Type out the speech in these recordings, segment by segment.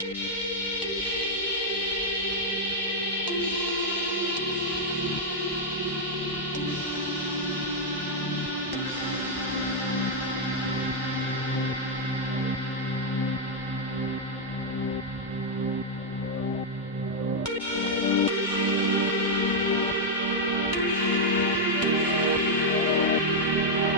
Música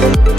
Thank